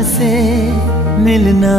उनसे मिलना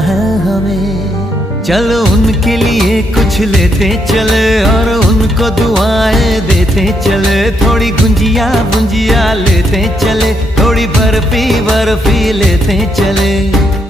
है हमें। चलो उनके लिए कुछ लेते, चले और उनको दुआएँ देते, चले थोड़ी गुंजिया गुंजिया लेते, चले थोड़ी बर्फ़ी बर्फ़ी लेते, चले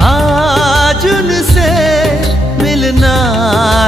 आज उनसे मिलना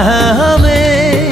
है हमें।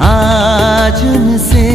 आज उनसे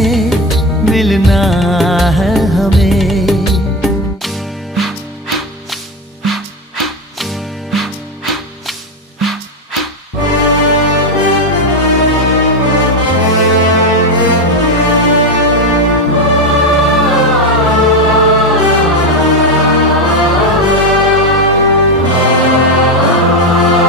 मिलना है हमें।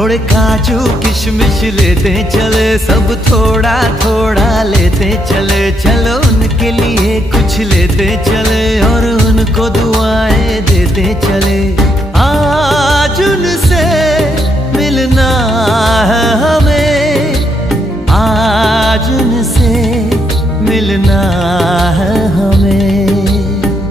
थोड़े काजू किशमिश लेते चले सब थोड़ा थोड़ा लेते चले, चलो उनके लिए कुछ लेते चले और उनको दुआएँ देते चले।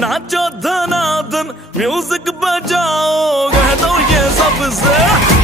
नाचो धनादन म्यूज़िक बजाओ कह दो ये सबसे।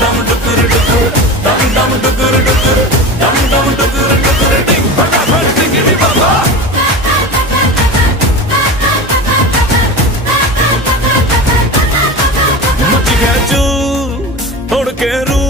dum dukur dukur dum dum dukur dukur dum dum dukur dukur ding bada bad digiri baba मच गया चू तोड़ के रू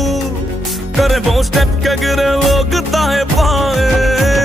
करे बहुत स्टेप के गिरे लोग दाए पाए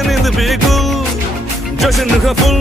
नींद भी गुल जश्न का फुल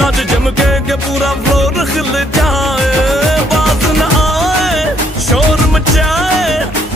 नाच जम के, के पूरा फ्लोर खिल जाए बात ना शोर मचाए।